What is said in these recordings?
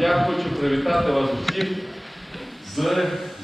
Я хочу привітати вас усіх з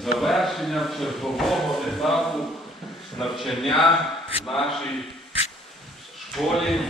завершенням чергового етапу навчання в нашій школі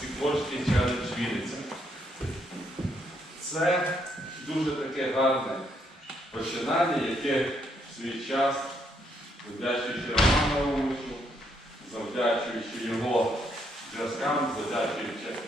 Сікорський челендж Вінниця. Це дуже таке гарне починання, яке в свій час, завдячуючи Романовичу, завдячуючи його зв'язкам, завдячуючи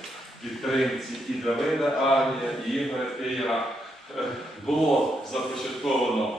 підтримці і Давида Арія, і Ігоря Тиєра, е, було започатковано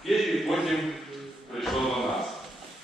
в Києві, потім прийшло до нас.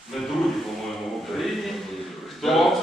Ми другі, по-моєму, в Україні, хто,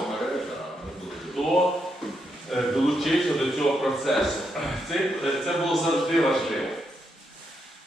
хто е, долучився до цього процесу. Це, це було завжди важливо.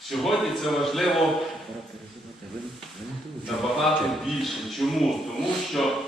Сьогодні це важливо набагато більше. Чому? Тому що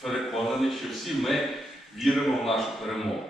переконаний, що всі ми віримо в нашу перемогу.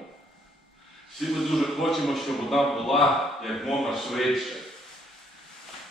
Всі ми дуже хочемо, щоб вона була як мова швидше.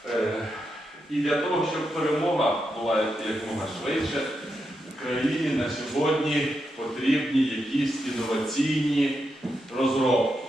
Е, І для того, щоб перемога була як мова швидше, країні на сьогодні потрібні якісь інноваційні розробки.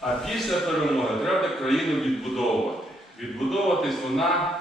А після перемоги треба країну відбудовувати. Відбудовуватись вона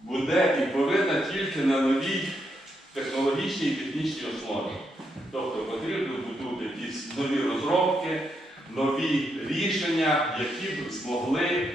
буде і повинна тільки на новій технологічній і технічній основі. Тобто потрібно будуть якісь нові розробки, нові рішення, які б змогли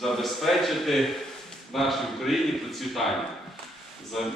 забезпечити нашій Україні процвітання,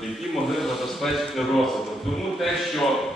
які могли забезпечити розвиток. Тому те, що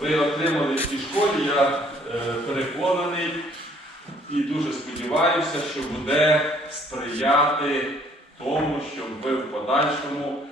ви отримали в цій школі, я е, переконаний і дуже сподіваюся, що буде сприяти тому, щоб ви в подальшому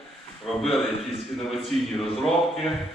робили якісь інноваційні розробки, е,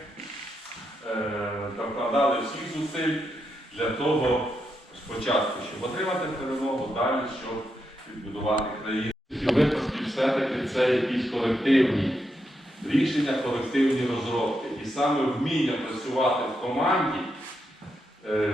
докладали всіх зусиль для того, спочатку, щоб отримати перемогу, далі, щоб відбудувати країну. І випадки все-таки це якісь колективні рішення, колективні розробки. І саме вміння працювати в команді е,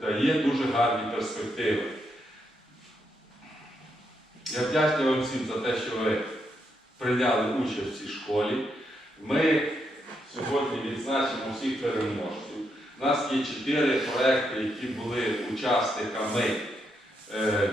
дає дуже гарні перспективи. Я вдячний вам всім за те, що ви прийняли участь в цій школі. Ми сьогодні відзначимо всіх переможців. У нас є чотири проекти, які були учасниками е,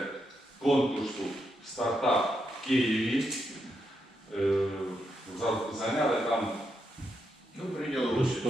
конкурсу стартап в Києві. Е, зайняли там Ну, прийняли участь.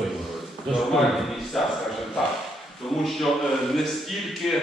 нормальні місця, скажімо так. Тому що е, не стільки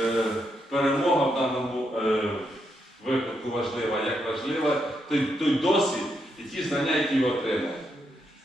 е, перемога в даному е, випадку важлива, як важлива той, той досвід і ті знання, які ви отримали.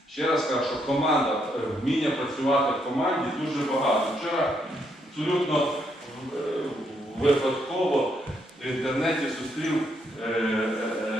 Ще раз кажу, що команда, е, вміння працювати в команді дуже багато. Вчора абсолютно е, випадково в інтернеті зустрів е,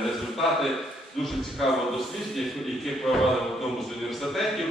результати дуже цікавого дослідження, яке провели в одному з університетів.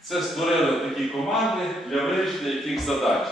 Це створили такі команди для вирішення яких задач.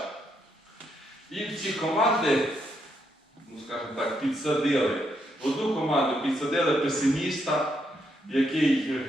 І ці команди, ну скажімо так, підсадили. В одну команду підсадили песиміста, який е,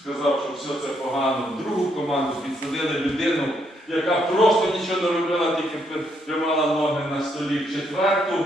сказав, що все це погано. В другу команду підсадили людину, яка просто нічого не робила, тільки тримала ноги на столі. В четверту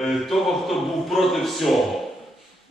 е, того, хто був проти всього.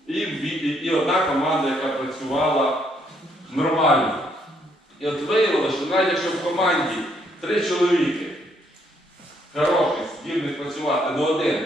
І, і, і одна команда, яка працювала нормально. І от виявилося, що навіть якщо в команді три чоловіки хороших, здібних працювати, але один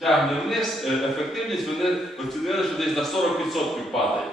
тягне вниз, е, ефективність вони оцінили, що десь на 40% падає.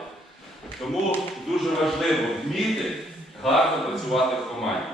Тому дуже важливо вміти гарно працювати в команді.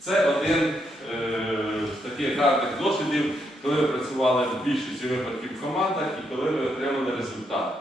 Це один е, з таких гарних досвідів, коли ви працювали в більшості випадків в командах і коли ви отримали результат.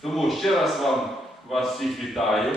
Тому ще раз вам вас всіх вітаю.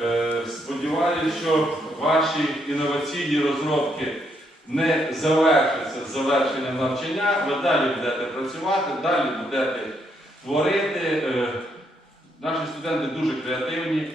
Е, Сподіваюся, що ваші інноваційні розробки не завершаться з завершенням навчання. Ви далі будете працювати, далі будете творити. Е, Наші студенти дуже креативні,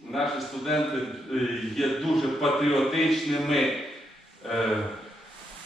наші студенти е, є дуже патріотичними. Е,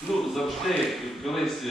Ну, завжди колись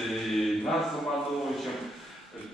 нас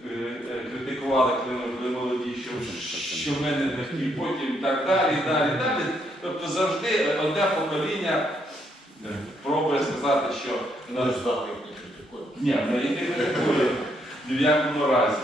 е, критикували, коли молоді, що, що ми не такі, потім так далі, далі, далі. Тобто завжди одне покоління що здатний ні, ми їх не критикуємо в якому разі.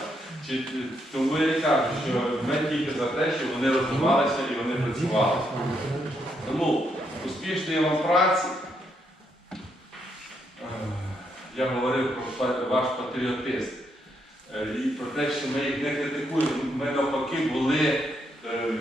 Чи- Тому я кажу, що ми тільки за те, що вони розвивалися і вони працювали. Тому успішної вам праці. Е, Я говорив про ваш патріотизм Е, і про те, що ми їх не критикуємо. Ми навпаки були, е,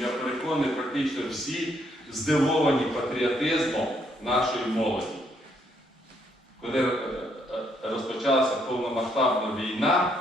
я переконаний, практично всі здивовані патріотизмом нашої молоді. Коли е, е, розпочалася повномасштабна війна,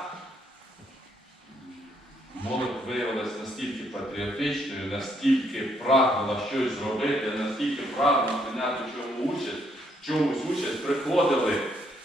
молодь виявилася настільки патріотичною, настільки прагнула щось зробити, настільки прагнула прийняти чому участь, чомусь участь, приходили,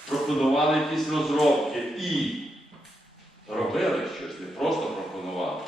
пропонували якісь розробки і робили щось, не просто пропонували.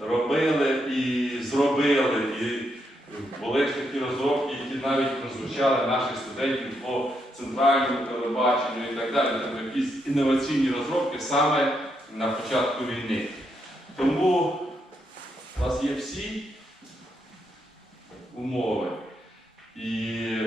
Робили і зробили, і були такі розробки, які навіть прозвучали наших студентів по центральному телебаченню і так далі. Тобто якісь інноваційні розробки саме на початку війни. Тому у вас є всі умови. І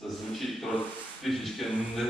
це звучить трішечки не,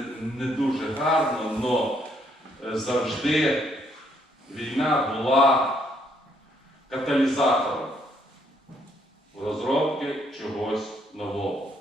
не дуже гарно, але завжди війна була каталізатором розробки чогось нового.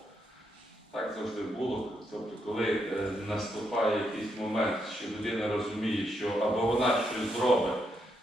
Так завжди було. Тобто, коли е, наступає якийсь момент, що людина розуміє, що або вона щось зробить,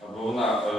або вона е,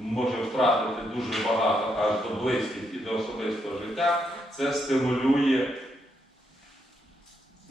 може втратити дуже багато аж до близьких і до особистого життя, це стимулює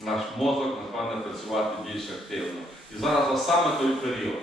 наш мозок, напевне, працювати більш активно. І зараз саме той період,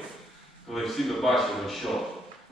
коли всі ми бачимо, що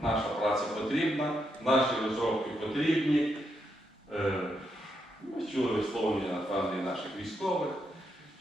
наша праця потрібна, наші розробки потрібні. Чули висловлення, напевне, і наших військових,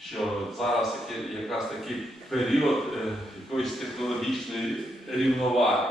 що зараз якраз такий період е, якоїсь технологічної рівноваги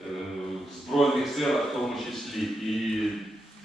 е, в Збройних силах в тому числі. І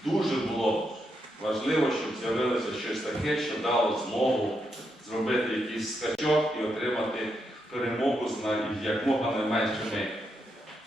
дуже було важливо, щоб з'явилося щось таке, що дало змогу зробити якийсь скачок і отримати перемогу з якмога найменшими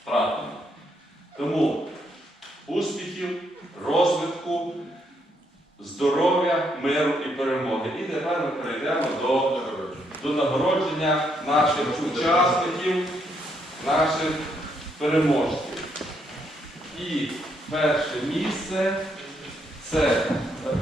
втратами. Тому успіхів, розвитку, здоров'я, миру і перемоги. І тепер ми перейдемо до, до нагородження наших учасників, наших переможців. І перше місце це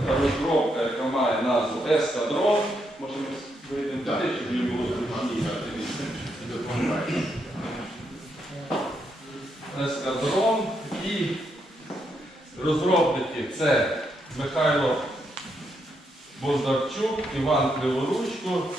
розробка, яка має назву Ескадрон. Може ми вийдемо туди, щоб їм було зручніше. Ескадрон і розробники це Михайло Бондарчук, Іван Криворучко,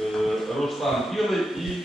е, Руслан Білий і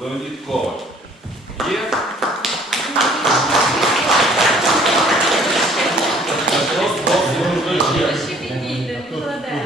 Леонід Ковач. Є?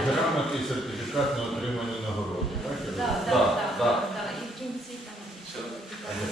Грамоти і сертифікат на отримання нагороди. Так, Так. І в кінці там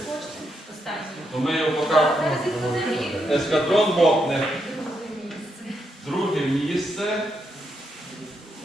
кошти останні. Ми його поки ескадрон мокне. друге місце. Друге місце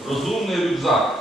розумний рюкзак.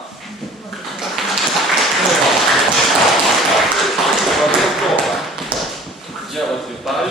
Вадим Коха. Я вас вітаю.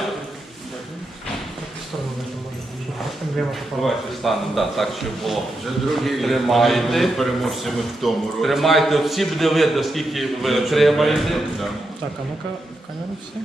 Давайте станемо, да, так, щоб було. Вже другий рік Тримайте. ми були переможцями в тому році. Тримайте, всі буде видно, скільки ви отримаєте. Да. Так, а ну-ка, в камеру все.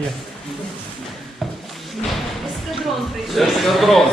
Є. Ескадрон прийшов. Ескадрон.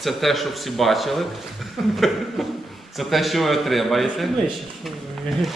Це те, що всі бачили. Це те, що ви отримаєте. Ближче. що ви.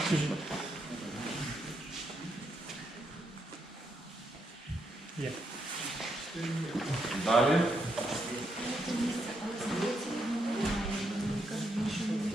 Є. Далі.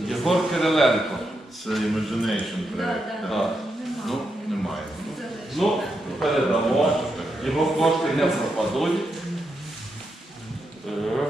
Єгор Кириленко. Це Imagination проект. Так. Ну, немає. Ну, передамо. Його кошти не пропадуть. Е,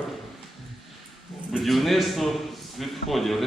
Будівництво з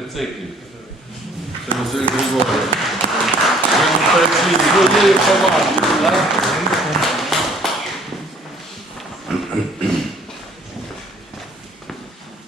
відходів. Це Василь Григорович. Так?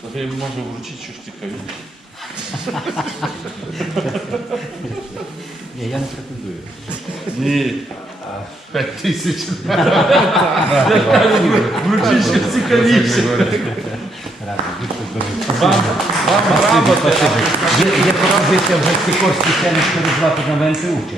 То ви вручити щось цікавіше. Ні, я не претендую. Ні. П'ять тисяч. Вручіть ще цікавіше. Вам, вам грамоти. Є, є пропозиція вже Сікорський селищ перезвати на ВНТУ. чи?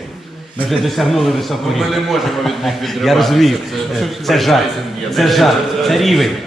Ми вже досягнули високого Ми не рівня. можемо від них відриватися. Я розумію, Е, це жарт, це жарт, це рівень.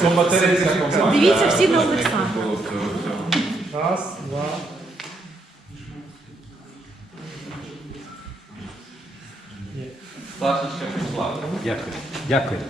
Це материнська компанія. Дивіться всі на Олександра. Раз, два. Є. Сашечка пішла. Дякую. Дякую.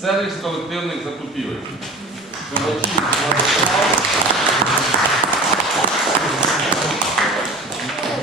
Сервіс колективних закупівель.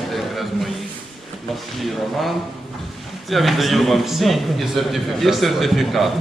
Це якраз мої. Маслій Роман. Я віддаю вам всі. І сертифікат. І сертифікат.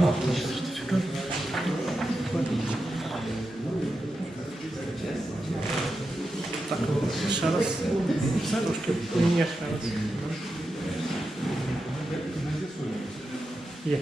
Так, ще раз. Все трошки. Ні. Є.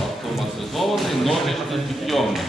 Автоматизований ножичний підйомник.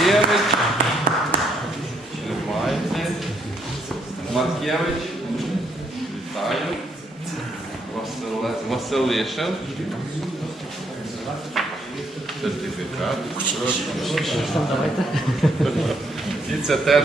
Маркевич. Тримайте. Маркевич. Вітаю. Василе... Сертифікат. І це теж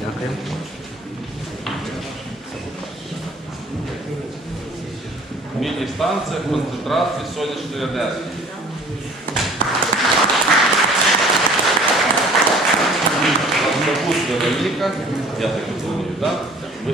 Дякую. міні-станція концентрації сонячної енергії. Бабусь Вероніка, я так розумію, так? Ви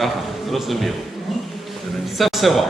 ага, зрозуміло. Це все вам.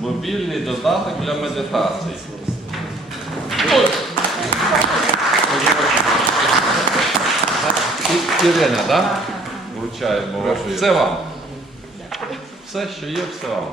Мобільний додаток для медитації. Ірина, так? Вручаємо вам. Це вам. Все, що є, все вам.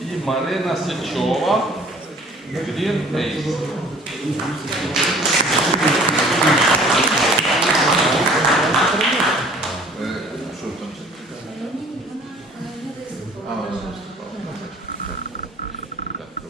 І Марина Сичова, Green Ace.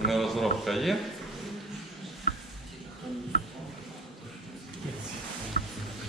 Мене розробка є.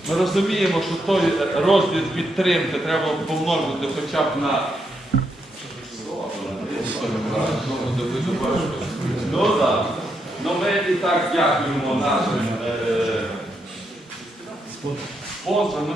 Ми розуміємо, що той розділ підтримки треба помножити хоча б на. Ну так. Ну ми і так дякуємо нашим е, спонсорам.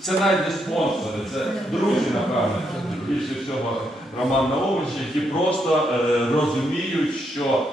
Це, це навіть не спонсори, це друзі, напевно, більше всього Роман Наумович, які просто е, розуміють, що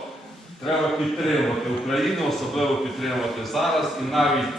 треба підтримувати Україну, особливо підтримувати зараз, і навіть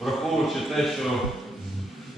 враховуючи те, що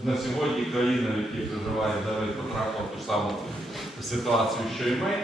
на сьогодні країна, в якій проживає Давид, потрапила ту саму ситуацію, що і ми,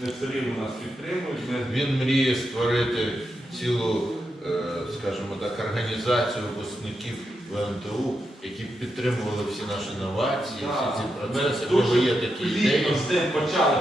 не все рівно нас підтримують. Ми Він мріє створити цілу, е, скажімо так, організацію випускників ВНТУ, які підтримували всі наші новації, всі ці процеси. Нього є такі ідеї. з тим почали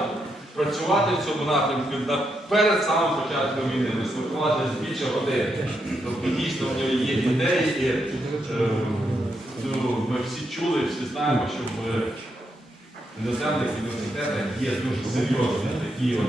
працювати в цьому напрямку перед самим початком війни. Ми спілкувалися більше години. Тобто дійсно в нього є ідеї, і е, ну, ми всі чули, всі знаємо, що в іноземних університетах є дуже серйозні такі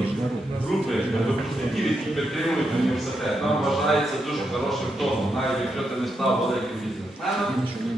групи випускників, які підтримують університет. Там вважається дуже хорошим тоном, навіть якщо ти не став великим бізнесменом,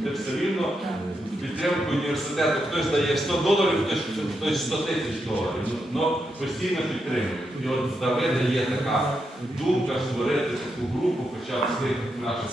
ти все рівно підтримку університету. Хтось дає 100 доларів, хтось, хтось 100 тисяч доларів. Ну постійно підтримують. І от з Давида є така думка створити таку групу, хоча б з тих наших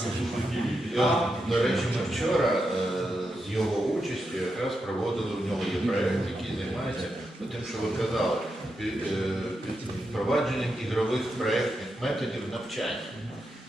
там. До речі, ми вчора е, з його участю якраз проводили в нього є проєкт, який займається тим, що ви казали, е, впровадженням ігрових проєктних методів навчання.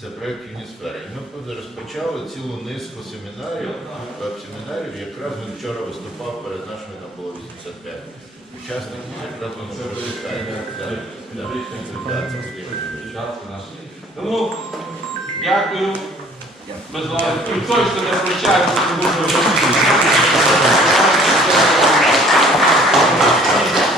Це проект Юнісфера. І ми розпочали цілу низку семінарів, веб-семінарів. Якраз він вчора виступав перед нашими, там було 85 учасників, якраз це слід. Тому дякую. Без вас точно не прощаємося, тому що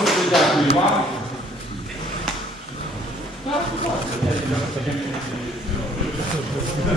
Дуже дякую вам. Thank you.